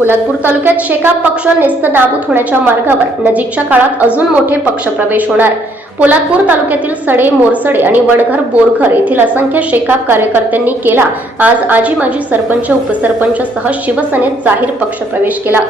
पोलादपूर तालुक्यात शेकाप पक्ष नेस्त नाबूद होण्याच्या मार्गावर नजीकच्या काळात अजून मोठे पक्षप्रवेश होणार. पोलादपूर तालुक्यातील सडे मोरसडे आणि वडघर बोरघर येथील असंख्य शेकाप कार्यकर्त्यांनी केला. आज आजी माजी सरपंच उपसरपंच सह शिवसेनेत जाहीर पक्षप्रवेश केला.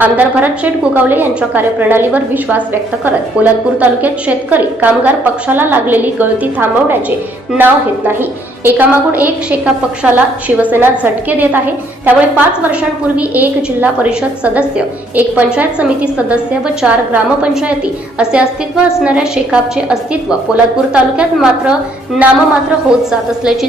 आमदार भरत शेठ गोगावले यांच्या कार्यप्रणालीवर विश्वास व्यक्त करत पोलादपूर तालुक्यात शेतकरी कामगार पक्षाला लागलेली गळती थांबवण्याचे नाव घेत नाही. एकामागून एक शेका पक्षाला शिवसेना झटके देत आहे. त्यामुळे पाच वर्षांपूर्वी एक जिल्हा परिषद सदस्य एक पंचायत समिती सदस्य व चार ग्रामपंचायती असे अस्तित्व असणाऱ्या शेकापचे अस्तित्व पोलादपूर तालुक्यात मात्र नाममात्र होत जात असल्याची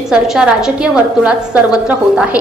चर्चा राजकीय वर्तुळात सर्वत्र होत आहे.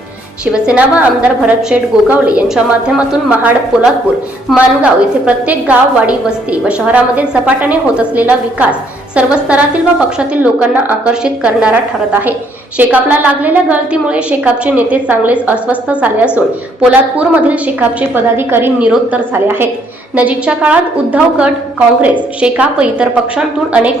शिवसेना व आमदार भरत शेठ गोगावले यांच्या माध्यमातून महाड पोलादपूर मानगाव येथे प्रत्येक गाव वाडी वस्ती व शहरामध्ये झपाट्याने होत असलेला विकास सर्व स्तरातील व पक्षातील लोकांना आकर्षित करणारा ठरत आहे. शेकापला लागलेल्या गळतीमुळे शेकापचे नेते चांगलेच अस्वस्थ झाले असून पोलादपूरमधील शेकापचे पदाधिकारी निरोत्तर झाले आहेत. नजीकच्या काळात उद्धव गट काँग्रेस शेकाप व इतर पक्षांतून अनेक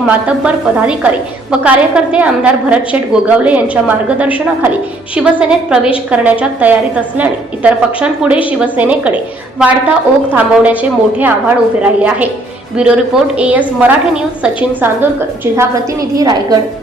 मातब्बर पदाधिकारी व कार्यकर्ते आमदार भरत शेठ गोगावले यांच्या मार्गदर्शनाखाली शिवसेनेत प्रवेश करण्याच्या तयारीत असल्याने इतर पक्षांपुढे शिवसेनेकडे वाढता ओघ थांबवण्याचे मोठे आव्हान उभे राहिले आहे. Bureau report A S Marathi news Sachin Chandorkar जिल्हा प्रतिनिधी Raigad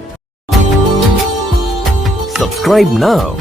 Subscribe now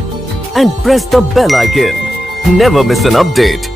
and press the bell icon. Never miss an update.